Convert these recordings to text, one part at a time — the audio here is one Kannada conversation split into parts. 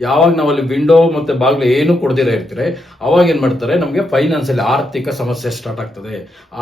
ಯಾವಾಗ ನಾವು ಅಲ್ಲಿ ವಿಂಡೋ ಮತ್ತೆ ಬಾಗಿಲು ಏನು ಕೊಡದಿರ ಇರ್ತೀರಿ, ಅವಾಗ ಏನ್ ಮಾಡ್ತಾರೆ, ನಮಗೆ ಫೈನಾನ್ಸ್ ಅಲ್ಲಿ ಆರ್ಥಿಕ ಸಮಸ್ಯೆ ಸ್ಟಾರ್ಟ್ ಆಗ್ತದೆ.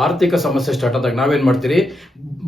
ಆರ್ಥಿಕ ಸಮಸ್ಯೆ ಸ್ಟಾರ್ಟ್ ಆದಾಗ ನಾವೇನ್ ಮಾಡ್ತೀರಿ,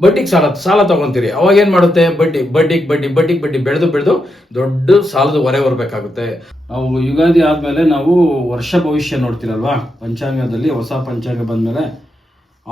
ಬಡ್ಡಿಗೆ ಸಾಲ ಸಾಲ ತಗೊಂತೀರಿ. ಅವಾಗ ಏನ್ ಮಾಡುತ್ತೆ, ಬಡ್ಡಿ, ಬಡ್ಡಿಗೆ ಬಡ್ಡಿ ಬಡ್ಡಿಗೆ ಬಡ್ಡಿ ಬೆಳೆದು ಬೆಳೆದು ದೊಡ್ಡ ಸಾಲದ ಹೊರೆ ಬರಬೇಕಾಗುತ್ತೆ. ನಾವು ಯುಗಾದಿ ಆದ್ಮೇಲೆ ನಾವು ವರ್ಷ ಭವಿಷ್ಯ ನೋಡ್ತೀರಲ್ವಾ? ಪಂಚಾಂಗದಲ್ಲಿ ಹೊಸ ಪಂಚಾಂಗ ಬಂದ್ಮೇಲೆ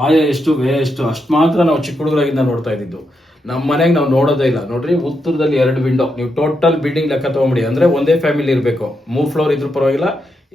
ಆಯ ಎಷ್ಟು, ವ್ಯಯ ಎಷ್ಟು, ಅಷ್ಟು ಮಾತ್ರ ನಾವು ಚಿಕ್ಕ ಹುಡುಗರಾಗಿಂದ ನೋಡ್ತಾ ಇದ್ದಿದ್ದು. ನಮ್ಮ ಮನೆಗೆ ನಾವು ನೋಡೋದೇ ಇಲ್ಲ. ನೋಡ್ರಿ, ಉತ್ತರದಲ್ಲಿ ಎರಡು ವಿಂಡೋ ನೀವು ಟೋಟಲ್ ಬಿಲ್ಡಿಂಗ್ ಲೆಕ್ಕ ತಗೊಂಬಿಡಿ. ಅಂದ್ರೆ ಒಂದೇ ಫ್ಯಾಮಿಲಿ ಇರಬೇಕು. ಮೂರು ಫ್ಲೋರ್ ಇದ್ರೂ ಪರವಾಗಿಲ್ಲ,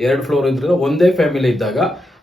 ಎರಡು ಫ್ಲೋರ್ ಇದ್ರೂ ಒಂದೇ ಫ್ಯಾಮಿಲಿ ಇದ್ದಾಗ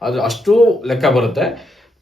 ಅದು ಅಷ್ಟು ಲೆಕ್ಕ ಬರುತ್ತೆ.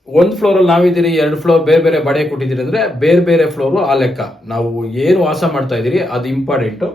ಒಂದು ಫ್ಲೋರಲ್ಲಿ ನಾವಿದ್ದೀರಿ, ಎರಡು ಫ್ಲೋರ್ ಬೇರೆ ಬೇರೆ ಬಡೆ ಕೊಟ್ಟಿದ್ದೀರಿ ಅಂದ್ರೆ ಬೇರೆ ಬೇರೆ ಫ್ಲೋರು ಆ ಲೆಕ್ಕ. ನಾವು ಏನು ವಾಸ ಮಾಡ್ತಾ ಇದ್ದೀರಿ, ಅದು ಇಂಪಾರ್ಟೆಂಟು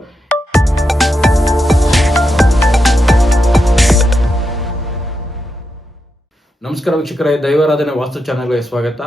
ನಮಸ್ಕಾರ ವೀಕ್ಷಕರೇ, ದೈವಾರಾಧನೆ ವಾಸ್ತು ಚಾನಲ್ಗೆ ಸ್ವಾಗತ.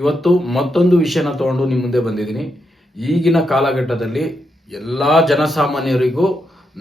ಇವತ್ತು ಮತ್ತೊಂದು ವಿಷಯನ ತಗೊಂಡು ನಿಮ್ಮ ಮುಂದೆ ಬಂದಿದ್ದೀನಿ. ಈಗಿನ ಕಾಲಘಟ್ಟದಲ್ಲಿ ಎಲ್ಲ ಜನಸಾಮಾನ್ಯರಿಗೂ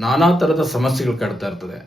ನಾನಾ ಥರದ ಸಮಸ್ಯೆಗಳು ಕಾಡ್ತಾ ಇರ್ತದೆ.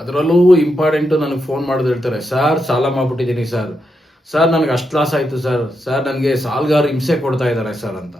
ಅದರಲ್ಲೂ ಇಂಪಾರ್ಟೆಂಟು ನನಗೆ ಫೋನ್ ಮಾಡೋದು ಹೇಳ್ತಾರೆ ಸರ್ ಸಾಲ ಮಾಡ್ಬಿಟ್ಟಿದ್ದೀನಿ ಸರ್ ಸರ್ ನನಗೆ ಅಷ್ಟು ಲಾಸ್ ಆಯಿತು ಸರ್ ಸರ್ ನನಗೆ ಸಾಲಗಾರ ಹಿಂಸೆ ಕೊಡ್ತಾ ಇದ್ದಾರೆ ಸರ್ ಅಂತ.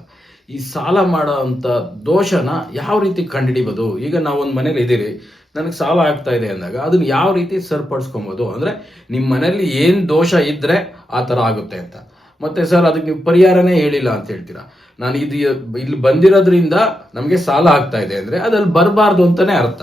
ಈ ಸಾಲ ಮಾಡೋ ಅಂಥ ದೋಷನ ಯಾವ ರೀತಿ ಕಂಡುಹಿಡಿಬೋದು? ಈಗ ನಾವೊಂದು ಮನೇಲಿ ಇದ್ದೀರಿ, ನನಗೆ ಸಾಲ ಆಗ್ತಾ ಇದೆ ಅಂದಾಗ ಅದನ್ನ ಯಾವ ರೀತಿ ಸರಿಪಡಿಸ್ಕೊಬೋದು? ಅಂದರೆ ನಿಮ್ಮ ಮನೇಲಿ ಏನು ದೋಷ ಇದ್ದರೆ ಆ ಥರ ಆಗುತ್ತೆ ಅಂತ. ಮತ್ತೆ ಸರ್ ಅದಕ್ಕೆ ನೀವು ಪರಿಹಾರನೇ ಹೇಳಿಲ್ಲ ಅಂತ ಹೇಳ್ತೀರಾ? ನಾನು ಇದು ಇಲ್ಲಿ ಬಂದಿರೋದ್ರಿಂದ ನಮಗೆ ಸಾಲ ಆಗ್ತಾ ಇದೆ ಅಂದರೆ ಅದಲ್ಲಿ ಬರಬಾರ್ದು ಅಂತಲೇ ಅರ್ಥ.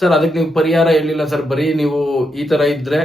ಸರ್, ಅದಕ್ಕೆ ನೀವು ಪರಿಹಾರ ಹೇಳಿಲ್ಲ ಸರ್. ಬರೀ ನೀವು ಈ ಥರ ಇದ್ದರೆ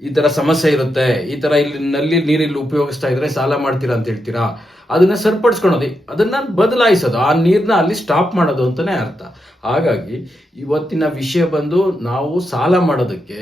ಈ ಥರ ಸಮಸ್ಯೆ ಇರುತ್ತೆ. ಈ ಥರ ಇಲ್ಲಿ ನಲ್ಲಿ ನೀರಿಲ್ಲಿ ಉಪಯೋಗಿಸ್ತಾ ಇದ್ರೆ ಸಾಲ ಮಾಡ್ತೀರಾ ಅಂತ ಹೇಳ್ತೀರಾ? ಅದನ್ನ ಸರಿಪಡಿಸ್ಕೊಳೋದು ಅದನ್ನ ಬದಲಾಯಿಸೋದು. ಆ ನೀರನ್ನ ಅಲ್ಲಿ ಸ್ಟಾಪ್ ಮಾಡೋದು ಅಂತಾನೆ ಅರ್ಥ. ಹಾಗಾಗಿ ಇವತ್ತಿನ ವಿಷಯ ಬಂದು ನಾವು ಸಾಲ ಮಾಡೋದಕ್ಕೆ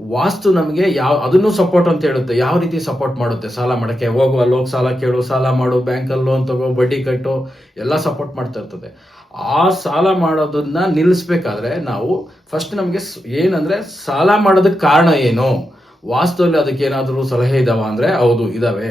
ವಾಸ್ತು ನಮಗೆ ಯಾವ, ಅದನ್ನು ಸಪೋರ್ಟ್ ಅಂತ ಹೇಳುತ್ತೆ. ಯಾವ ರೀತಿ ಸಪೋರ್ಟ್ ಮಾಡುತ್ತೆ? ಸಾಲ ಮಾಡೋಕ್ಕೆ ಹೋಗುವ ಅಲ್ಲಿ ಹೋಗಿ ಸಾಲ ಕೇಳು, ಸಾಲ ಮಾಡು ಬ್ಯಾಂಕಲ್ಲಿ ಲೋನ್ ತಗೋ, ಬಡ್ಡಿ ಕಟ್ಟು, ಎಲ್ಲ ಸಪೋರ್ಟ್ ಮಾಡ್ತಾ ಇರ್ತದೆ. ಆ ಸಾಲ ಮಾಡೋದನ್ನ ನಿಲ್ಲಿಸ್ಬೇಕಾದ್ರೆ ನಾವು ಫಸ್ಟ್ ನಮಗೆ ಏನಂದ್ರೆ ಸಾಲ ಮಾಡೋದಕ್ಕೆ ಕಾರಣ ಏನು? ವಾಸ್ತವದಲ್ಲಿ ಅದಕ್ಕೆ ಏನಾದರೂ ಸಲಹೆ ಇದಾವ ಅಂದ್ರೆ, ಹೌದು, ಇದಾವೆ.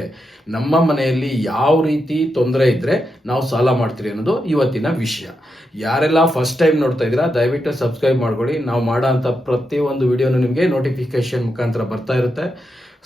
ನಮ್ಮ ಮನೆಯಲ್ಲಿ ಯಾವ ರೀತಿ ತೊಂದರೆ ಇದ್ರೆ ನಾವು ಸಾಲ ಮಾಡ್ತೀರಿ ಅನ್ನೋದು ಇವತ್ತಿನ ವಿಷಯ. ಯಾರೆಲ್ಲ ಫಸ್ಟ್ ಟೈಮ್ ನೋಡ್ತಾ ಇದ್ದೀರಾ, ದಯವಿಟ್ಟು ಸಬ್ಸ್ಕ್ರೈಬ್ ಮಾಡ್ಕೊಳ್ಳಿ. ನಾವು ಮಾಡೋ ಅಂಥ ಪ್ರತಿಯೊಂದು ವಿಡಿಯೋನು ನಿಮಗೆ ನೋಟಿಫಿಕೇಶನ್ ಮುಖಾಂತರ ಬರ್ತಾ ಇರುತ್ತೆ.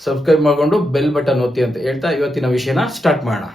ಸಬ್ಸ್ಕ್ರೈಬ್ ಮಾಡಿಕೊಂಡು ಬೆಲ್ ಬಟನ್ ಒತ್ತಿ ಅಂತ ಹೇಳ್ತಾ ಇವತ್ತಿನ ವಿಷಯನ ಸ್ಟಾರ್ಟ್ ಮಾಡೋಣ.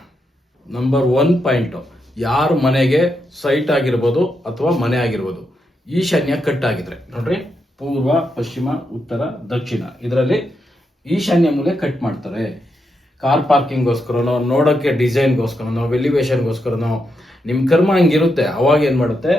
ನಂಬರ್ ಒನ್ ಪಾಯಿಂಟು ಯಾರು ಮನೆಗೆ ಸೈಟ್ ಆಗಿರ್ಬೋದು ಅಥವಾ ಮನೆ ಆಗಿರ್ಬೋದು, ಈಶಾನ್ಯ ಕಟ್ಟಾಗಿದ್ರೆ. ನೋಡ್ರಿ. ಪೂರ್ವ, ಪಶ್ಚಿಮ, ಉತ್ತರ, ದಕ್ಷಿಣ. ಇದರಲ್ಲಿ ಈಶಾನ್ಯ ಮೂಲೆ ಕಟ್ ಮಾಡ್ತಾರೆ. ಕಾರ್ ಪಾರ್ಕಿಂಗ್ಗೋಸ್ಕರನೋ ನೋಡೋಕ್ಕೆ ಡಿಸೈನ್ಗೋಸ್ಕರನೋ ವೆಲಿವೇಶನ್ಗೋಸ್ಕರನೋ ನಿಮ್ಮ ಕರ್ಮ ಹಂಗಿರುತ್ತೆ. ಅವಾಗ ಏನು ಮಾಡುತ್ತೆ?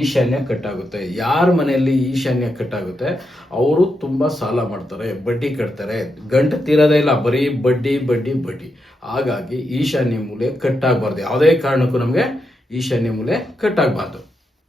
ಈಶಾನ್ಯ ಕಟ್ಟಾಗುತ್ತೆ ಯಾರ ಮನೆಯಲ್ಲಿ ಈಶಾನ್ಯ ಕಟ್ಟಾಗುತ್ತೆ ಅವರು ತುಂಬ ಸಾಲ ಮಾಡ್ತಾರೆ, ಬಡ್ಡಿ ಕಟ್ತಾರೆ. ಗಂಟು ತೀರೋದೇ ಇಲ್ಲ, ಬರೀ ಬಡ್ಡಿ ಬಡ್ಡಿ ಬಡ್ಡಿ. ಹಾಗಾಗಿ ಈಶಾನ್ಯ ಮೂಲೆ ಕಟ್ಟಾಗಬಾರ್ದು ಯಾವುದೇ ಕಾರಣಕ್ಕೂ ನಮಗೆ ಈಶಾನ್ಯ ಮೂಲೆ ಕಟ್ಟಾಗಬಾರ್ದು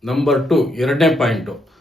ನಂಬರ್ ಟು ಎರಡನೇ ಪಾಯಿಂಟು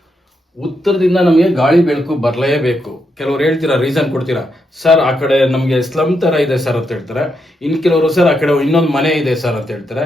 ಉತ್ತರದಿಂದ ನಮಗೆ ಗಾಳಿ ಬೆಳಕು ಬರಲೇಬೇಕು. ಕೆಲವರು ಹೇಳ್ತೀರಾ ರೀಸನ್ ಕೊಡ್ತೀರಾ? ಸರ್ ಆ ಕಡೆ ನಮಗೆ ಸ್ಲಮ್ ತರ ಇದೆ ಸರ್ ಅಂತ ಹೇಳ್ತಾರೆ. ಇನ್ನು ಕೆಲವರು ಸರ್ ಆ ಕಡೆ ಇನ್ನೊಂದು ಮನೆ ಇದೆ ಸರ್ ಅಂತ ಹೇಳ್ತಾರೆ.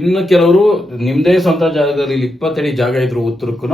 ಇನ್ನು ಕೆಲವರು ನಿಮ್ಮದೇ ಸ್ವಂತ ಜಾಗದಲ್ಲಿ ಇಲ್ಲಿ ಇಪ್ಪತ್ತಡಿ ಜಾಗ ಇದ್ರು ಉತ್ತರಕ್ಕೂ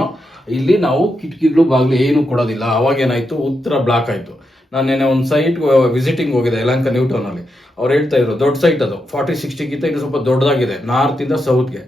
ಇಲ್ಲಿ ನಾವು ಕಿಟಕಿಗಳು, ಬಾಗಿಲು ಏನು ಕೊಡೋದಿಲ್ಲ. ಅವಾಗ ಏನಾಯ್ತು? ಉತ್ತರ ಬ್ಲಾಕ್ ಆಯ್ತು. ನಾನು ನಿನ್ನೆ ಒಂದು ಸೈಟ್ ವಿಸಿಟಿಂಗ್ ಹೋಗಿದೆ ಯಲಂಕ ನ್ಯೂ ಟೌನ್ ಅಲ್ಲಿ. ಅವ್ರು ಹೇಳ್ತಾ ಇದ್ರು, ದೊಡ್ಡ ಸೈಟ್ ಅದು. ಫಾರ್ಟಿ ಸಿಕ್ಸ್ಟಿಗಿಂತ ಇದು ಸ್ವಲ್ಪ ದೊಡ್ಡದಾಗಿದೆ ನಾರ್ತ್ ಇಂದ ಸೌತ್ಗೆ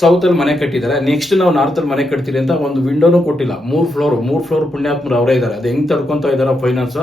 ಸೌತ್ ಅಲ್ಲಿ ಮನೆ ಕಟ್ಟಿದ್ದಾರೆ. ನೆಕ್ಸ್ಟ್ ನಾವು ನಾರ್ತ್ ಅಲ್ಲಿ ಮನೆ ಕಟ್ತೀರಿ ಅಂತ ಒಂದು ವಿಂಡೋನು ಕೊಟ್ಟಿಲ್ಲ. ಮೂರ್ ಫ್ಲೋರ್ ಮೂರ್ ಫ್ಲೋರ್ ಪುಣ್ಯಾತ್ಮರು ಅವರೇ ಇದ್ದಾರೆ. ಅದು ಹೆಂಗ್ ತಡ್ಕೊಂತ ಇದಾರ ಫೈನಾನ್ಸ್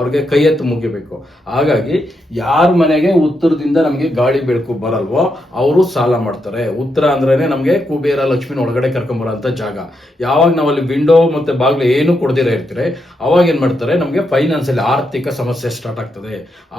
ಅವ್ರಿಗೆ ಕೈ ಎತ್ತು ಮುಗಿಬೇಕು. ಹಾಗಾಗಿ ಯಾರ ಮನೆಗೆ ಉತ್ತರದಿಂದ ನಮಗೆ ಗಾಳಿ ಬೆಳಕು ಬರಲ್ವೋ ಅವರು ಸಾಲ ಮಾಡ್ತಾರೆ. ಉತ್ತರ ಅಂದ್ರೇನೆ ನಮಗೆ ಕುಬೇರ, ಲಕ್ಷ್ಮಿನ ಒಳಗಡೆ ಕರ್ಕೊಂಬರೋಂಥ ಜಾಗ. ಯಾವಾಗ ನಾವಲ್ಲಿ ವಿಂಡೋ ಮತ್ತೆ ಬಾಗಿಲು ಏನು ಕೊಡದಿರ ಇರ್ತೀರಿ, ಅವಾಗ ಏನ್ ಮಾಡ್ತಾರೆ, ನಮಗೆ ಫೈನಾನ್ಸ್ ಅಲ್ಲಿ ಆರ್ಥಿಕ ಸಮಸ್ಯೆ ಸ್ಟಾರ್ಟ್ ಆಗ್ತದೆ.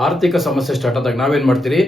ಆರ್ಥಿಕ ಸಮಸ್ಯೆ ಸ್ಟಾರ್ಟ್ ಆದಾಗ ನಾವೇನ್ ಮಾಡ್ತೀರಿ,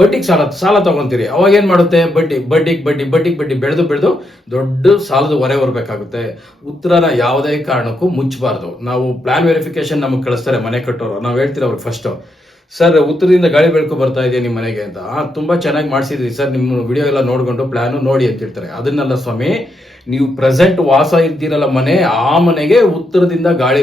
ಬಡ್ಡಿಗೆ ಸಾಲ ಸಾಲ ತಗೊಂತೀರಿ. ಅವಾಗ ಏನ್ ಮಾಡುತ್ತೆ, ಬಡ್ಡಿ, ಬಡ್ಡಿಗೆ ಬಡ್ಡಿ ಬಡ್ಡಿಗೆ ಬಡ್ಡಿ ಬೆಳೆದು ಬೆಳೆದು ದೊಡ್ಡ ಸಾಲದ ಹೊರೆ ಬರಬೇಕಾಗುತ್ತೆ ಉತ್ತರನ ಯಾವುದೇ ಕಾರಣಕ್ಕೂ ಮುಚ್ಚಬಾರ್ದು ನಾವು ಪ್ಲಾನ್ ವೆರಿಫಿಕೇಶನ್ ನಮಗೆ ಕಳಿಸ್ತಾರೆ, ಮನೆ ಕಟ್ಟೋರು. ನಾವು ಹೇಳ್ತೀರ ಅವ್ರಿಗೆ ಫಸ್ಟ್ ಸರ್, ಉತ್ತರದಿಂದ ಗಾಳಿ ಬೆಳಕು ಬರ್ತಾ ಇದೆ ನಿಮ್ಮ ಮನೆಗೆ ಅಂತ. ತುಂಬಾ ಚೆನ್ನಾಗಿ ಮಾಡಿಸಿದ್ರಿ ಸರ್. ನಿಮ್ಮ ವಿಡಿಯೋ ಎಲ್ಲ ನೋಡ್ಕೊಂಡು ಪ್ಲಾನು ನೋಡಿ ಅಂತ ಹೇಳ್ತಾರೆ. ಅದನ್ನೆಲ್ಲ ಸ್ವಾಮಿ, ನೀವು ಪ್ರೆಸೆಂಟ್ ವಾಸ ಇದ್ದೀರಲ್ಲ ಮನೆ, ಆ ಮನೆಗೆ ಉತ್ತರದಿಂದ ಗಾಳಿ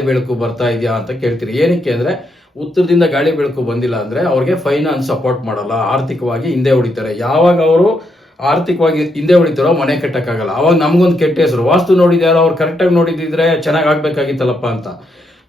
ಬೆಳಕು ಬರ್ತಾ ಇದೆಯಾ ಅಂತ ಕೇಳ್ತೀರಿ. ಏನಕ್ಕೆ ಅಂದ್ರೆ, ಉತ್ತರದಿಂದ ಗಾಳಿ ಬೆಳಕು ಬಂದಿಲ್ಲ ಅಂದ್ರೆ ಅವ್ರಿಗೆ ಫೈನಾನ್ಸ್ ಸಪೋರ್ಟ್ ಮಾಡಲ್ಲ. ಆರ್ಥಿಕವಾಗಿ ಹಿಂದೆ ಹೊಡಿತಾರೆ. ಯಾವಾಗ ಅವರು ಆರ್ಥಿಕವಾಗಿ ಹಿಂದೆ ಉಳಿತಾರೋ ಮನೆ ಕಟ್ಟಕ್ಕಾಗಲ್ಲ. ಅವಾಗ ನಮ್ಗೊಂದು ಕೆಟ್ಟ ಹೆಸರು. ವಾಸ್ತು ನೋಡಿದ್ಯಾರೋ ಅವ್ರು ಕರೆಕ್ಟಾಗಿ ನೋಡಿದಿದ್ರೆ ಚೆನ್ನಾಗಿ ಆಗ್ಬೇಕಾಗಿತ್ತಲ್ಲಪ್ಪ ಅಂತ.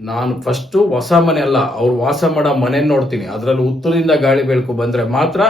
ನಾನು ಫಸ್ಟು ಹೊಸ ಮನೆ ಅಲ್ಲ, ಅವ್ರು ವಾಸ ಮಾಡೋ ಮನೆ ನೋಡ್ತೀನಿ. ಅದರಲ್ಲಿ ಉತ್ತರದಿಂದ ಗಾಳಿ ಬೆಳಕು ಬಂದ್ರೆ ಮಾತ್ರ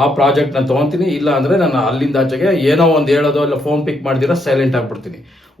ಆ ಪ್ರಾಜೆಕ್ಟ್ನ ತಗೊಂತೀನಿ. ಇಲ್ಲ ಅಂದ್ರೆ ನಾನು ಅಲ್ಲಿಂದ ಆಚೆಗೆ ಏನೋ ಒಂದು ಹೇಳೋದು ಇಲ್ಲ ಫೋನ್ ಪಿಕ್ ಮಾಡಿದಿರ ಸೈಲೆಂಟ್ ಆಗ್ಬಿಡ್ತೀನಿ.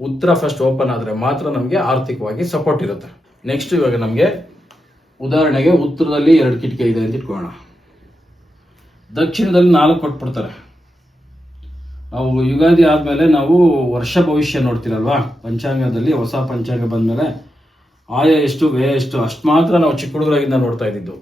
ಉತ್ತರ ಫಸ್ಟ್ ಓಪನ್ ಆದ್ರೆ ಮಾತ್ರ ನಮಗೆ ಆರ್ಥಿಕವಾಗಿ ಸಪೋರ್ಟ್ ಇರುತ್ತೆ. ನೆಕ್ಸ್ಟ್ ಇವಾಗ ನಮಗೆ ಉದಾಹರಣೆಗೆ ಉತ್ತರದಲ್ಲಿ ಎರಡು ಕಿಟಕಿ ಇದೆ ಅಂತ ಇಟ್ಕೊಳ್ಳೋಣ. ದಕ್ಷಿಣದಲ್ಲಿ ನಾಲ್ಕು ಕೊಟ್ಬಿಡ್ತಾರೆ. ನಾವು ಯುಗಾದಿ ಆದಮೇಲೆ ನಾವು ವರ್ಷ ಭವಿಷ್ಯ ನೋಡ್ತೀರಲ್ವಾ? ಪಂಚಾಂಗದಲ್ಲಿ ಹೊಸ ಪಂಚಾಂಗ ಬಂದಮೇಲೆ ಆಯ ಎಷ್ಟು, ವ್ಯಯ ಎಷ್ಟು, ಅಷ್ಟು ಮಾತ್ರ ನಾವು ಚಿಕ್ಕ ಹುಡುಗರಾಗಿಂದ ನೋಡ್ತಾ ಇದ್ದಿದ್ದು.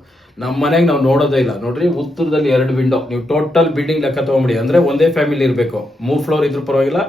ನಮ್ಮ ಮನೆಗೆ ನಾವು ನೋಡೋದೇ ಇಲ್ಲ. ನೋಡ್ರಿ, ಉತ್ತರದಲ್ಲಿ ಎರಡು ವಿಂಡೋ. ನೀವು ಟೋಟಲ್ ಬಿಲ್ಡಿಂಗ್ ಲೆಕ್ಕ ತಗೊಂಬಿಡಿ. ಅಂದ್ರೆ ಒಂದೇ ಫ್ಯಾಮಿಲಿ ಇರಬೇಕು. ಮೂರು ಫ್ಲೋರ್ ಇದ್ರೂ ಪರವಾಗಿಲ್ಲ,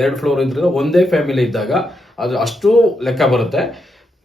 ಎರಡು ಫ್ಲೋರ್ ಇದ್ರೂ ಒಂದೇ ಫ್ಯಾಮಿಲಿ ಇದ್ದಾಗ ಅದು ಅಷ್ಟು ಲೆಕ್ಕ ಬರುತ್ತೆ.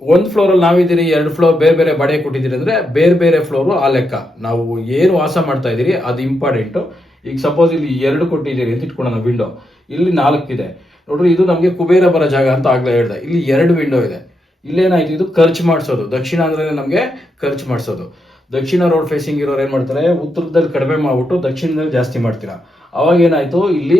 ಒಂದು ಫ್ಲೋರಲ್ಲಿ ನಾವಿದ್ದೀರಿ, ಎರಡು ಫ್ಲೋರ್ ಬೇರೆ ಬೇರೆ ಬಾಡಿಗೆ ಕೊಟ್ಟಿದ್ದೀರಿ ಅಂದ್ರೆ ಬೇರೆ ಬೇರೆ ಫ್ಲೋರು ಆ ಲೆಕ್ಕ. ನಾವು ಏನು ವಾಸ ಮಾಡ್ತಾ ಇದ್ದೀರಿ, ಅದು ಇಂಪಾರ್ಟೆಂಟು ಈಗ ಸಪೋಸ್ ಇಲ್ಲಿ ಎರಡು ಕೊಟ್ಟಿದ್ದೀರಿ ಅಂತ ಇಟ್ಕೊಳ್ಳೋಣ ವಿಂಡೋ ಇಲ್ಲಿ ನಾಲ್ಕಿದೆ. ನೋಡ್ರಿ, ಇದು ನಮಗೆ ಕುಬೇರ ಬರೋ ಜಾಗ ಅಂತ ಆಗ್ಲೇ ಹೇಳ್ದೆ. ಇಲ್ಲಿ ಎರಡು ವಿಂಡೋ ಇದೆ. ಇಲ್ಲೇನಾಯ್ತು? ಇದು ಖರ್ಚು ಮಾಡಿಸೋದು. ದಕ್ಷಿಣ ಅಂದ್ರೆ ನಮಗೆ ಖರ್ಚು ಮಾಡಿಸೋದು. ದಕ್ಷಿಣ ರೋಡ್ ಫೇಸಿಂಗ್ ಇರೋರು ಏನ್ ಮಾಡ್ತಾರೆ? ಉತ್ತರದಲ್ಲಿ ಕಡಿಮೆ ಮಾಡ್ಬಿಟ್ಟು ದಕ್ಷಿಣದಲ್ಲಿ ಜಾಸ್ತಿ ಮಾಡ್ತೀರಾ. ಅವಾಗ ಏನಾಯ್ತು? ಇಲ್ಲಿ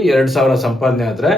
ಎರಡ್ ಸಾವಿರ ಸಂಪಾದನೆ ಆದ್ರೆ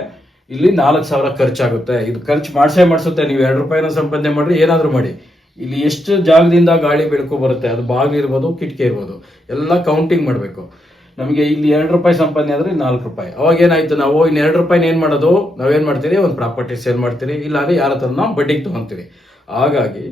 ಇಲ್ಲಿ ನಾಲ್ಕು ಸಾವಿರ ಖರ್ಚಾಗುತ್ತೆ. ಇದು ಖರ್ಚು ಮಾಡಿಸೇ ಮಾಡಿಸುತ್ತೆ. ನೀವು ಎರಡು ರೂಪಾಯಿನ ಸಂಪಾದನೆ ಮಾಡ್ರಿ, ಏನಾದ್ರೂ ಮಾಡಿ. ಇಲ್ಲಿ ಎಷ್ಟು ಜಾಗದಿಂದ ಗಾಳಿ ಬೆಳಕು ಬರುತ್ತೆ? ಅದು ಬಾಗಿಲು ಇರ್ಬೋದು, ಕಿಟಕಿ ಇರ್ಬೋದು. ಎಲ್ಲ ಕೌಂಟಿಂಗ್ ಮಾಡಬೇಕು. ನಮಗೆ ಇಲ್ಲಿ ಎರಡು ರೂಪಾಯಿ ಸಂಪಾದನೆ ಆದರೆ ನಾಲ್ಕು ರೂಪಾಯಿ. ಅವಾಗ ಏನಾಯ್ತು ನಾವು, ಇನ್ನು ಎರಡು ರೂಪಾಯಿನ ಏನು ಮಾಡೋದು? ನಾವೇನು ಮಾಡ್ತೀರಿ? ಒಂದು ಪ್ರಾಪರ್ಟಿ ಸೇಲ್ ಮಾಡ್ತೀರಿ? ಇಲ್ಲ ಯಾರ ಹತ್ರ ನಾವು ಬಡ್ಡಿಗೆ ತೊಗೊತೀವಿ. ಹಾಗಾಗಿ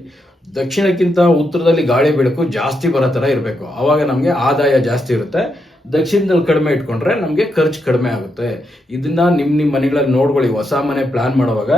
ದಕ್ಷಿಣಕ್ಕಿಂತ ಉತ್ತರದಲ್ಲಿ ಗಾಳಿ ಬೆಳಕು ಜಾಸ್ತಿ ಬರೋ ಥರ ಇರಬೇಕು. ಆವಾಗ ನಮಗೆ ಆದಾಯ ಜಾಸ್ತಿ ಇರುತ್ತೆ. ದಕ್ಷಿಣದಲ್ಲಿ ಕಡಿಮೆ ಇಟ್ಕೊಂಡ್ರೆ ನಮಗೆ ಖರ್ಚು ಕಡಿಮೆ ಆಗುತ್ತೆ. ಇದನ್ನ ನಿಮ್ಮ ನಿಮ್ಮ ಮನೆಗಳಲ್ಲಿ ನೋಡ್ಕೊಳ್ಳಿ. ಹೊಸ ಮನೆ ಪ್ಲಾನ್ ಮಾಡುವಾಗ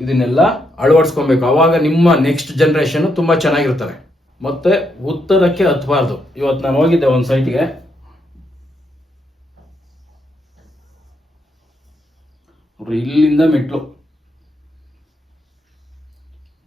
ಇದನ್ನೆಲ್ಲ ಅಳವಡಿಸ್ಕೊಬೇಕು. ಅವಾಗ ನಿಮ್ಮ ನೆಕ್ಸ್ಟ್ ಜನ್ರೇಷನ್ ತುಂಬ ಚೆನ್ನಾಗಿರ್ತಾರೆ. ಮತ್ತೆ ಉತ್ತರಕ್ಕೆ ಹತ್ತಬಾರ್ದು ಇವತ್ತು ನಾನು ಹೋಗಿದ್ದೆ ಒಂದು ಸೈಟ್ಗೆ ನೋಡ್ರಿ ಇಲ್ಲಿಂದ ಮೆಟ್ಲು.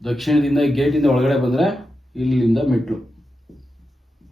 ದಕ್ಷಿಣದಿಂದ ಗೇಟಿಂದ ಒಳಗಡೆ ಬಂದ್ರೆ ಇಲ್ಲಿಂದ ಮೆಟ್ಲು.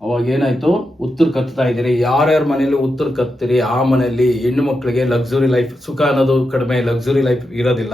ಅವಾಗ ಏನಾಯ್ತು? ಉತ್ತರ ಕತ್ತಾ ಇದ್ದೀರಿ. ಯಾರ್ಯಾರ ಮನೆಯಲ್ಲಿ ಉತ್ತರ ಕತ್ತೀರಿ. ಆ ಮನೆಯಲ್ಲಿ ಹೆಣ್ಣು ಮಕ್ಕಳಿಗೆ ಲಕ್ಸುರಿ ಲೈಫ್ ಸುಖ ಅನ್ನೋದು ಕಡಿಮೆ ಲಕ್ಸುರಿ ಲೈಫ್ ಇರೋದಿಲ್ಲ.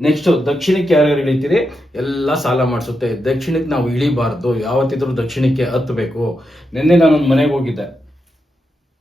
ನೆಕ್ಸ್ಟ್ ದಕ್ಷಿಣಕ್ಕೆ ಯಾರ್ಯಾರು ಇಳಿತೀರಿ? ಎಲ್ಲ ಸಾಲ ಮಾಡಿಸುತ್ತೆ. ದಕ್ಷಿಣಕ್ಕೆ ನಾವು ಇಳಿಬಾರ್ದು. ಯಾವತ್ತಿದ್ರೂ ದಕ್ಷಿಣಕ್ಕೆ ಹತ್ತಬೇಕು ನಿನ್ನೆ ನಾನೊಂದು ಮನೆಗೆ ಹೋಗಿದ್ದೆ.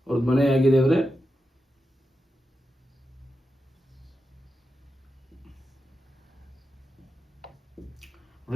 ಅವ್ರದ್ದು ಮನೆ ಆಗಿದೆ ಅಂದ್ರೆ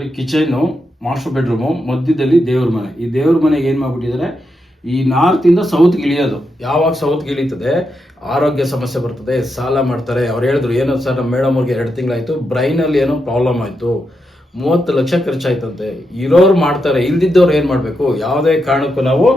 ಕಿಚನ್ನು ಮಾಸ್ಟರ್ ಬೆಡ್ರೂಮು ಮಧ್ಯದಲ್ಲಿ ದೇವ್ರ ಮನೆ. ಈ ದೇವ್ರ ಮನೆಗೆ ಏನು ಮಾಡ್ಬಿಟ್ಟಿದ್ದಾರೆ? ಈ ನಾರ್ತಿಂದ ಸೌತ್ಗೆ ಇಳಿಯೋದು. ಯಾವಾಗ ಸೌತ್ ಇಳಿತದೆ? ಆರೋಗ್ಯ ಸಮಸ್ಯೆ ಬರ್ತದೆ, ಸಾಲ ಮಾಡ್ತಾರೆ. ಅವ್ರು ಹೇಳಿದ್ರು, ಏನೋ ಸರ್ ನಮ್ಮ ಮೇಡಮ್ ಅವ್ರಿಗೆ ಎರಡು ತಿಂಗಳಾಯ್ತು ಬ್ರೈನಲ್ಲಿ ಏನೋ ಪ್ರಾಬ್ಲಮ್ ಆಯಿತು. ಮೂವತ್ತು ಲಕ್ಷ ಖರ್ಚಾಯ್ತಂತೆ. ಇರೋರು ಮಾಡ್ತಾರೆ, ಇಲ್ದಿದ್ದವ್ರು ಏನು ಮಾಡಬೇಕು? ಯಾವುದೇ ಕಾರಣಕ್ಕೂ ನಾವು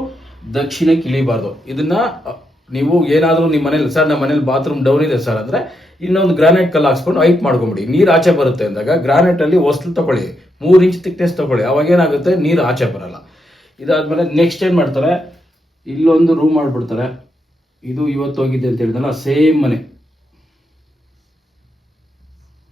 ದಕ್ಷಿಣಕ್ಕೆ ಇಳಿಬಾರ್ದು. ಇದನ್ನ, ನೀವು ಏನಾದರೂ ನಿಮ್ಮ ಮನೇಲಿ, ಸರ್ ನಮ್ಮ ಮನೇಲಿ ಬಾತ್ರೂಮ್ ಡೌನ್ ಇದೆ ಸರ್, ಅಂದ್ರೆ ಇನ್ನೊಂದು ಗ್ರಾನೈಟ್ ಕಲ್ಲು ಹಾಕ್ಸ್ಕೊಂಡು ಹೈಟ್ ಮಾಡ್ಕೊಂಬಿಡಿ. ನೀರು ಆಚೆ ಬರುತ್ತೆ ಅಂದಾಗ ಗ್ರಾನೈಟ್ ಅಲ್ಲಿ ಹೊಸ್ಲು ತಗೊಳ್ಳಿ. ಮೂರು ಇಂಚ್ ತಿಕ್ನೆಸ್ ತಗೊಳ್ಳಿ. ಅವಾಗ ಏನಾಗುತ್ತೆ? ನೀರು ಆಚೆ ಬರಲ್ಲ. ಇದಾದ್ಮೇಲೆ ನೆಕ್ಸ್ಟ್ ಏನು ಮಾಡ್ತಾರೆ? ಇಲ್ಲೊಂದು ರೂಮ್ ಮಾಡಿಬಿಡ್ತಾರೆ. ಇದು ಇವತ್ತು ಹೋಗಿದ್ದೆ ಅಂತ ಹೇಳಿದಲ್ಲ ಸೇಮ್ ಮನೆ.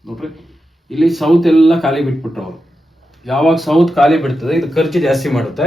ನೋಡ್ರಿ. ಇಲ್ಲಿ ಸೌತ್ ಎಲ್ಲ ಖಾಲಿ ಬಿಟ್ಬಿಟ್ರು ಅವರು. ಯಾವಾಗ ಸೌತ್ ಖಾಲಿ ಬಿಡ್ತದೆ, ಇದು ಖರ್ಚು ಜಾಸ್ತಿ ಮಾಡುತ್ತೆ.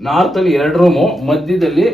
ನಾರ್ತ್ ಅಲ್ಲಿ ಎರಡು ರೂಮು ಮಧ್ಯದಲ್ಲಿ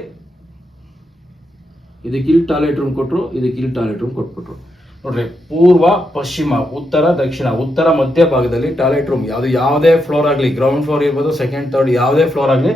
ಇದಕ್ಕೆ ಇಲ್ಲಿ ಟಾಯ್ಲೆಟ್ ರೂಮ್ ಕೊಟ್ರು, ಇದಕ್ಕೆ ಇಲ್ಲಿ ಟಾಯ್ಲೆಟ್ ರೂಮ್ ಕೊಟ್ಬಿಟ್ರು. ನೋಡ್ರಿ, ಪೂರ್ವ, ಪಶ್ಚಿಮ, ಉತ್ತರ, ದಕ್ಷಿಣ, ಉತ್ತರ, ಮಧ್ಯ ಭಾಗದಲ್ಲಿ ಟಾಯ್ಲೆಟ್ ರೂಮ್, ಯಾವುದು ಯಾವುದೇ ಫ್ಲೋರ್ ಆಗಲಿ ಗ್ರೌಂಡ್ ಫ್ಲೋರ್ ಇರ್ಬೋದು ಸೆಕೆಂಡ್ ಥರ್ಡ್ ಯಾವುದೇ ಫ್ಲೋರ್ ಆಗಲಿ,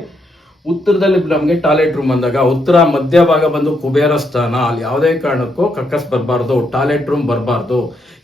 ಉತ್ತರದಲ್ಲಿ ನಮಗೆ ಟಾಯ್ಲೆಟ್ ರೂಮ್ ಬಂದಾಗ, ಉತ್ತರ, ಮಧ್ಯ ಭಾಗ ಬಂದು ಕುಬೇರ ಸ್ಥಾನ, ಅಲ್ಲಿ ಯಾವುದೇ ಕಾರಣಕ್ಕೂ ಕಕ್ಕಸ್ ಬರಬಾರ್ದು, ಟಾಯ್ಲೆಟ್ ರೂಮ್ ಬರಬಾರ್ದು.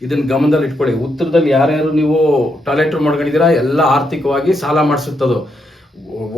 ಇದನ್ನ ಗಮನದಲ್ಲಿ ಇಟ್ಕೊಳ್ಳಿ. ಉತ್ತರದಲ್ಲಿ ಯಾರ್ಯಾರು ನೀವು ಟಾಯ್ಲೆಟ್ ರೂಮ್ ಮಾಡ್ಕೊಂಡಿದ್ದೀರಾ, ಎಲ್ಲ ಆರ್ಥಿಕವಾಗಿ ಸಾಲ ಮಾಡಿಸುತ್ತದು.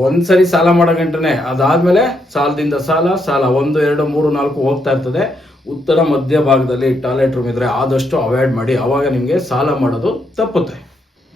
ಒಂದ್ಸರಿ ಸಾಲ ಮಾಡೋ ಗಂಟನೆ, ಅದಾದ್ಮೇಲೆ ಸಾಲದಿಂದ ಸಾಲ ಸಾಲ ಒಂದು, ಎರಡು, ಮೂರು, ನಾಲ್ಕು ಹೋಗ್ತಾ ಇರ್ತದೆ. ಉತ್ತರ ಮಧ್ಯ ಭಾಗದಲ್ಲಿ ಟಾಯ್ಲೆಟ್ ರೂಮ್ ಇದ್ರೆ ಆದಷ್ಟು ಅವಾಯ್ಡ್ ಮಾಡಿ, ಅವಾಗ ನಿಮಗೆ ಸಾಲ ಮಾಡೋದು ತಪ್ಪುತ್ತೆ.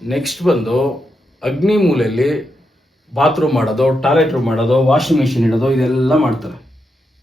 ನೆಕ್ಸ್ಟ್ ಬಂದು ಅಗ್ನಿ ಮೂಲೆಯಲ್ಲಿ ಬಾತ್ರೂಮ್ ಮಾಡೋದು, ಟಾಯ್ಲೆಟ್ ರೂಮ್ ಮಾಡೋದು ವಾಷಿಂಗ್ ಮಿಷಿನ್ ಇಡೋದು, ಇದೆಲ್ಲ ಮಾಡ್ತಾರೆ.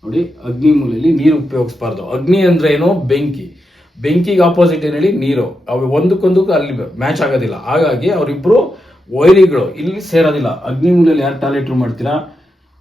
ನೋಡಿ, ಅಗ್ನಿ ಮೂಲೆಯಲ್ಲಿ ನೀರು ಉಪಯೋಗಿಸ್ಬಾರ್ದು. ಅಗ್ನಿ ಅಂದ್ರೆ ಏನು? ಬೆಂಕಿ. ಬೆಂಕಿಗೆ ಆಪೋಸಿಟ್ ಏನ್ ಹೇಳಿ ನೀರು. ಅವು ಒಂದಕ್ಕೊಂದು ಅಲ್ಲಿ ಮ್ಯಾಚ್ ಆಗೋದಿಲ್ಲ. ಹಾಗಾಗಿ ಅವರಿಬ್ರು ವೈರಿಗಳು ಇಲ್ಲಿ ಸೇರೋದಿಲ್ಲ. ಅಗ್ನಿ ಮೂಲೆಯಲ್ಲಿ ಯಾರು ಟಾಯ್ಲೆಟ್ ರೂಮ್ ಮಾಡ್ತೀರಾ?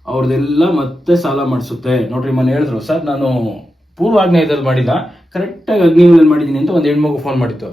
ಅವ್ರದ್ದೆಲ್ಲ ಮತ್ತೆ ಸಾಲ ಮಾಡಿಸುತ್ತೆ. ನೋಡ್ರಿ ಮನೆ ಹೇಳಿದ್ರು, ಸರ್, ನಾನು ಪೂರ್ವಾಗ್ನೇಯದಲ್ಲಿ ಮಾಡಿಲ್ಲ ಕರೆಕ್ಟಾಗಿ ಅಗ್ನಿ ಮೂಲೆಯಲ್ಲಿ ಮಾಡಿದ್ದೀನಿ ಅಂತ ಒಂದು ಹೆಣ್ಮಗು ಫೋನ್ ಮಾಡಿತ್ತು.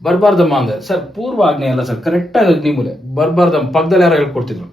ಬರಬಾರ್ದಮ್ಮ ಅಂದೆ. ಸರ್ ಪೂರ್ವ ಆಗ್ನೇಯ ಅಲ್ಲ ಸರ್ ಕರೆಕ್ಟಾಗಿ ಅಗ್ನಿ ಮೂಲೆ ಬರಬಾರ್ದಮ್ಮ, ಪಕ್ಕದಲ್ಲಿ ಯಾರೋ ಹೇಳ್ಕೊಡ್ತಿದ್ರು.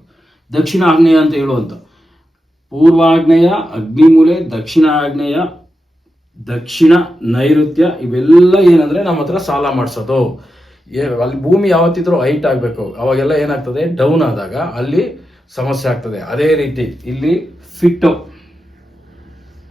ದಕ್ಷಿಣ ಆಗ್ನೇಯ ಅಂತ ಹೇಳುವಂತ ಪೂರ್ವಾಗ್ನೇಯ, ಅಗ್ನಿಮೂಲೆ, ದಕ್ಷಿಣ ಆಗ್ನೇಯ, ದಕ್ಷಿಣ ನೈಋತ್ಯ, ಇವೆಲ್ಲ ಏನಂದ್ರೆ ನಮ್ಮ ಹತ್ರ ಸಾಲ ಮಾಡಿಸೋದು. ಅಲ್ಲಿ ಭೂಮಿ ಯಾವತ್ತಿದ್ರೂ ಹೈಟ್ ಆಗಬೇಕು. ಅವಾಗೆಲ್ಲ ಏನಾಗ್ತದೆ? ಡೌನ್ ಆದಾಗ ಅಲ್ಲಿ ಸಮಸ್ಯೆ ಆಗ್ತದೆ. ಅದೇ ರೀತಿ ಇಲ್ಲಿ ಫಿಟ್ಟು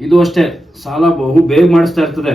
ಇದು ಅಷ್ಟೇ. ಸಾಲ ಬಹು ಬೇಗ ಮಾಡಿಸ್ತಾ ಇರ್ತದೆ.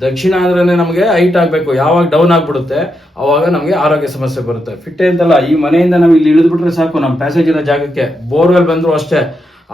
ದಕ್ಷಿಣ ಆದ್ರೆ ನಮಗೆ ಹೈಟ್ ಆಗಬೇಕು. ಯಾವಾಗ ಡೌನ್ ಆಗ್ಬಿಡುತ್ತೆ, ಅವಾಗ ನಮಗೆ ಆರೋಗ್ಯ ಸಮಸ್ಯೆ ಬರುತ್ತೆ. ಫಿಟ್ಟೆ ಅಂತಲ್ಲ, ಈ ಮನೆಯಿಂದ ನಾವು ಇಲ್ಲಿ ಇಳಿದ್ಬಿಟ್ರೆ ಸಾಕು, ನಮ್ಮ ಪ್ಯಾಸೇಜ್ ಇರೋ ಜಾಗಕ್ಕೆ. ಬೋರ್ವೆಲ್ ಬಂದ್ರು ಅಷ್ಟೇ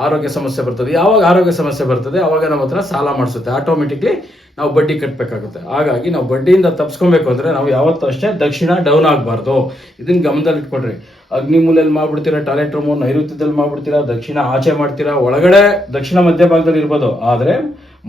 ಆರೋಗ್ಯ ಸಮಸ್ಯೆ ಬರ್ತದೆ. ಯಾವಾಗ ಆರೋಗ್ಯ ಸಮಸ್ಯೆ ಬರ್ತದೆ, ಅವಾಗ ನಮ್ಮ ಹತ್ರ ಸಾಲ ಮಾಡಿಸುತ್ತೆ. ಆಟೋಮೆಟಿಕ್ಲಿ ನಾವು ಬಡ್ಡಿ ಕಟ್ಟಬೇಕಾಗುತ್ತೆ ಹಾಗಾಗಿ ನಾವು ಬಡ್ಡಿಯಿಂದ ತಪ್ಸ್ಕೊಬೇಕು ಅಂದ್ರೆ ನಾವು ಯಾವತ್ತೂ ಅಷ್ಟೇ ದಕ್ಷಿಣ ಡೌನ್ ಆಗಬಾರ್ದು. ಇದನ್ನ ಗಮನದಲ್ಲಿ ಇಟ್ಕೊಡ್ರಿ ಅಗ್ನಿ ಮೂಲೆಯಲ್ಲಿ ಮಾಡ್ಬಿಡ್ತೀರಾ, ಟಾಯ್ಲೆಟ್ ರೂಮು ನೈಋತ್ಯದಲ್ಲಿ ಮಾಡ್ಬಿಡ್ತೀರಾ, ದಕ್ಷಿಣ ಆಚೆ ಮಾಡ್ತೀರಾ, ಒಳಗಡೆ ದಕ್ಷಿಣ ಮಧ್ಯ ಭಾಗದಲ್ಲಿ ಇರ್ಬೋದು. ಆದರೆ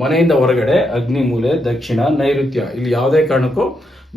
ಮನೆಯಿಂದ ಹೊರಗಡೆ ಅಗ್ನಿ ಮೂಲೆ ದಕ್ಷಿಣ, ನೈಋತ್ಯ ಇಲ್ಲಿ ಯಾವುದೇ ಕಾರಣಕ್ಕೂ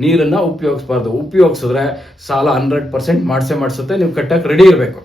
ನೀರನ್ನ ಉಪಯೋಗಿಸ್ಬಾರ್ದು. ಉಪಯೋಗಿಸಿದ್ರೆ ಸಾಲ ಹಂಡ್ರೆಡ್ ಪರ್ಸೆಂಟ್ ಮಾಡಿಸೇ ಮಾಡಿಸುತ್ತೆ, ನೀವು ಕಟ್ಟಕ್ಕೆ ರೆಡಿ ಇರಬೇಕು.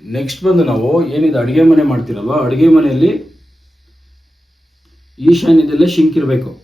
ನೆಕ್ಸ್ಟ್ ಬಂದು ನಾವು ಏನಿದೆ ಅಡುಗೆ ಮನೆ ಮಾಡ್ತೀರಲ್ವ? ಅಡುಗೆ ಮನೆಯಲ್ಲಿ ಈಶಾನ್ಯದಲ್ಲೇ ಶಿಂಕ್ ಇರಬೇಕು.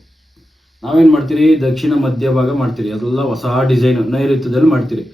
ನಾವೇನು ಮಾಡ್ತೀರಿ? ದಕ್ಷಿಣ ಮಧ್ಯಭಾಗ ಮಾಡ್ತೀರಿ. ಅದೆಲ್ಲ ಹೊಸ ಡಿಸೈನ್ ನೈಋತ್ಯದಲ್ಲಿ ಮಾಡ್ತೀರಿ.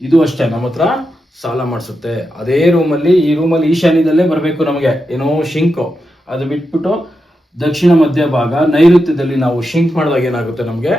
ಇದು ಅಷ್ಟೇ, ನಮ್ಮ ಹತ್ರ ಸಾಲ ಮಾಡಿಸುತ್ತೆ. ಅದೇ ರೂಮಲ್ಲಿ ಈ ರೂಮಲ್ಲಿ ಈಶಾನ್ಯದಲ್ಲೇ ಬರಬೇಕು ನಮಗೆ. ಏನೋ ಶಿಂಕು ಅದು ಬಿಟ್ಬಿಟ್ಟು ದಕ್ಷಿಣ ಮಧ್ಯ ಭಾಗ ನೈಋತ್ಯದಲ್ಲಿ ನಾವು ಶಿಂಕ್ ಮಾಡಿದಾಗ ಏನಾಗುತ್ತೆ ನಮಗೆ?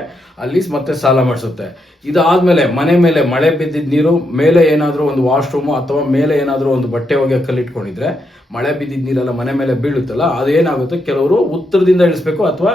ಅಲ್ಲಿ ಮತ್ತೆ ಸಾಲ ಮಾಡಿಸುತ್ತೆ. ಇದಾದ್ಮೇಲೆ ಮನೆ ಮೇಲೆ ಮಳೆ ಬಿದ್ದಿದ್ದ ನೀರು, ಮೇಲೆ ಏನಾದರೂ ಒಂದು ವಾಶ್ರೂಮು ಅಥವಾ ಮೇಲೆ ಏನಾದರೂ ಒಂದು ಬಟ್ಟೆ ಒಗೆ ಕಲ್ಲಿಟ್ಕೊಂಡಿದ್ರೆ ಮಳೆ ಬಿದ್ದಿದ್ದ ನೀರೆಲ್ಲ ಮನೆ ಮೇಲೆ ಬೀಳುತ್ತಲ್ಲ, ಅದೇನಾಗುತ್ತೆ? ಕೆಲವರು ಉತ್ತರದಿಂದ ಇಳಿಸ್ಬೇಕು ಅಥವಾ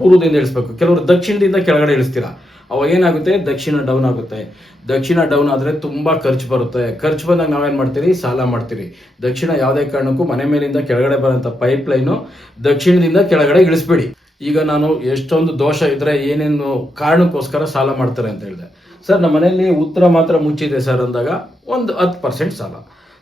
ಪೂರ್ವದಿಂದ ಇಳಿಸ್ಬೇಕು. ಕೆಲವರು ದಕ್ಷಿಣದಿಂದ ಕೆಳಗಡೆ ಇಳಿಸ್ತೀರಾ? ಅವಾಗ ಏನಾಗುತ್ತೆ? ದಕ್ಷಿಣ ಡೌನ್ ಆಗುತ್ತೆ. ದಕ್ಷಿಣ ಡೌನ್ ಆದರೆ ತುಂಬಾ ಖರ್ಚು ಬರುತ್ತೆ. ಖರ್ಚು ಬಂದಾಗ ನಾವೇನ್ ಮಾಡ್ತೀರಿ? ಸಾಲ ಮಾಡ್ತೀರಿ. ದಕ್ಷಿಣ ಯಾವುದೇ ಕಾರಣಕ್ಕೂ ಮನೆ ಮೇಲಿಂದ ಕೆಳಗಡೆ ಬರೋಂಥ ಪೈಪ್ ಲೈನು ದಕ್ಷಿಣದಿಂದ ಕೆಳಗಡೆ ಇಳಿಸ್ಬೇಡಿ. ಈಗ ನಾನು ಎಷ್ಟೊಂದು ದೋಷ ಇದ್ರೆ ಏನೇನು ಕಾರಣಕ್ಕೋಸ್ಕರ ಸಾಲ ಮಾಡ್ತಾರೆ ಅಂತ ಹೇಳಿದೆ. ಸರ್, ನಮ್ಮ ಮನೆಯಲ್ಲಿ ಉತ್ತರ ಮಾತ್ರ ಮುಚ್ಚಿದೆ ಸರ್ ಅಂದಾಗ ಒಂದು ಹತ್ತು ಪರ್ಸೆಂಟ್ ಸಾಲ.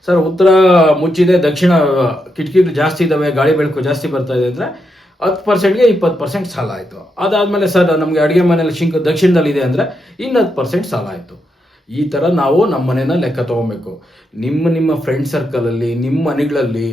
ಸರ್, ಉತ್ತರ ಮುಚ್ಚಿದೆ, ದಕ್ಷಿಣ ಕಿಟಕಿಗಳು ಜಾಸ್ತಿ ಇದ್ದಾವೆ ಗಾಳಿ ಬೆಳಕು ಜಾಸ್ತಿ ಬರ್ತಾ ಇದೆ ಅಂದ್ರೆ ಹತ್ತು ಪರ್ಸೆಂಟ್ಗೆ ಇಪ್ಪತ್ತು ಪರ್ಸೆಂಟ್ ಸಾಲ ಆಯಿತು ಅದಾದಮೇಲೆ ಸರ್, ನಮಗೆ ಅಡುಗೆ ಮನೇಲಿ ಶಿಂಕ್ ದಕ್ಷಿಣದಲ್ಲಿದೆ ಅಂದರೆ ಇನ್ನತ್ತು ಪರ್ಸೆಂಟ್ ಸಾಲ ಆಯಿತು ಈ ಥರ ನಾವು ನಮ್ಮ ಮನೇನ ಲೆಕ್ಕ ತೊಗೊಬೇಕು. ನಿಮ್ಮ ನಿಮ್ಮ ಫ್ರೆಂಡ್ ಸರ್ಕಲಲ್ಲಿ ನಿಮ್ಮ ಮನೆಗಳಲ್ಲಿ,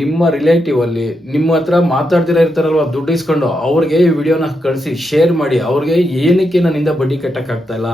ನಿಮ್ಮ ರಿಲೇಟಿವ್ ಅಲ್ಲಿ, ನಿಮ್ಮ ಹತ್ರ ಮಾತಾಡ್ತಿರೋ ಇರ್ತಾರಲ್ವ, ದುಡ್ಡು ಇಸ್ಕೊಂಡು ಅವ್ರಿಗೆ ಈ ವಿಡಿಯೋನ ಕಳಿಸಿ ಶೇರ್ ಮಾಡಿ, ಅವ್ರಿಗೆ ಏನಕ್ಕೆ ನನ್ನಿಂದ ಬಡ್ಡಿ ಕಟ್ಟೋಕ್ಕಾಗ್ತಾಯಿಲ್ಲ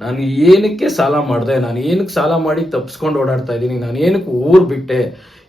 ನಾನು ಏನಕ್ಕೆ ಸಾಲ ಮಾಡಿದೆ? ನಾನು ಏನಕ್ಕೆ ಸಾಲ ಮಾಡಿ ತಪ್ಪಿಸ್ಕೊಂಡು ಓಡಾಡ್ತಾ ಇದ್ದೀನಿ? ನಾನು ಏನಕ್ಕೆ ಊರು ಬಿಟ್ಟೆ?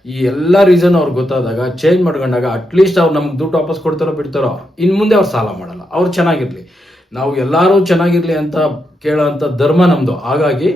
ಈ ಎಲ್ಲ ರೀಸನ್ ಅವ್ರಿಗೆ ಗೊತ್ತಾದಾಗ ಚೇಂಜ್ ಮಾಡ್ಕೊಂಡಾಗ ಅಟ್ಲೀಸ್ಟ್ ಅವ್ರು ನಮ್ಗೆ ದುಡ್ಡು ವಾಪಸ್ ಕೊಡ್ತಾರೋ ಬಿಡ್ತಾರೋ ಇನ್ನು ಮುಂದೆ ಅವ್ರು ಸಾಲ ಮಾಡಲ್ಲ. ಅವ್ರು ಚೆನ್ನಾಗಿರಲಿ. ನಾವು ಎಲ್ಲರೂ ಚೆನ್ನಾಗಿರಲಿ ಅಂತ ಕೇಳೋಂಥ ಧರ್ಮ ನಮ್ಮದು ಹಾಗಾಗಿ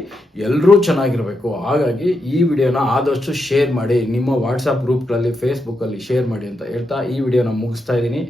ಎಲ್ಲರೂ ಚೆನ್ನಾಗಿರಬೇಕು. ಹಾಗಾಗಿ ಈ ವಿಡಿಯೋನ ಆದಷ್ಟು ಶೇರ್ ಮಾಡಿ. ನಿಮ್ಮ ವಾಟ್ಸಪ್ ಗ್ರೂಪ್ಗಳಲ್ಲಿ ಫೇಸ್ಬುಕ್ಕಲ್ಲಿ ಶೇರ್ ಮಾಡಿ ಅಂತ ಹೇಳ್ತಾ ಈ ವಿಡಿಯೋನ ಮುಗಿಸ್ತಾ ಇದ್ದೀನಿ.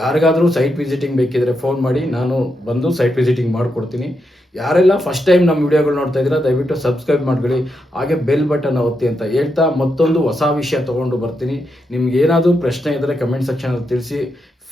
ಯಾರಿಗಾದರೂ ಸೈಟ್ ವಿಸಿಟಿಂಗ್ ಬೇಕಿದ್ರೆ ಫೋನ್ ಮಾಡಿ, ನಾನು ಬಂದು ಸೈಟ್ ವಿಸಿಟಿಂಗ್ ಮಾಡಿಕೊಡ್ತೀನಿ. ಯಾರೆಲ್ಲ ಫಸ್ಟ್ ಟೈಮ್ ನಮ್ಮ ವಿಡಿಯೋಗಳು ನೋಡ್ತಾ ಇದ್ದೀರಾ, ದಯವಿಟ್ಟು ಸಬ್ಸ್ಕ್ರೈಬ್ ಮಾಡ್ಕೊಳ್ಳಿ. ಹಾಗೆ ಬೆಲ್ ಬಟನ್ ಒತ್ತಿ ಅಂತ ಹೇಳ್ತಾ ಮತ್ತೊಂದು ಹೊಸ ವಿಷಯ ತೊಗೊಂಡು ಬರ್ತೀನಿ. ನಿಮ್ಗೆ ಏನಾದರೂ ಪ್ರಶ್ನೆ ಇದ್ದರೆ ಕಮೆಂಟ್ ಸೆಕ್ಷನಲ್ಲಿ ತಿಳಿಸಿ.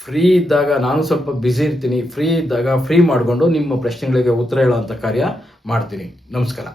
ಫ್ರೀ ಇದ್ದಾಗ ನಾನು ಸ್ವಲ್ಪ ಬ್ಯುಸಿ ಇರ್ತೀನಿ. ಫ್ರೀ ಇದ್ದಾಗ ಫ್ರೀ ಮಾಡಿಕೊಂಡು ನಿಮ್ಮ ಪ್ರಶ್ನೆಗಳಿಗೆ ಉತ್ತರ ಹೇಳೋಂಥ ಕಾರ್ಯ ಮಾಡ್ತೀನಿ. ನಮಸ್ಕಾರ.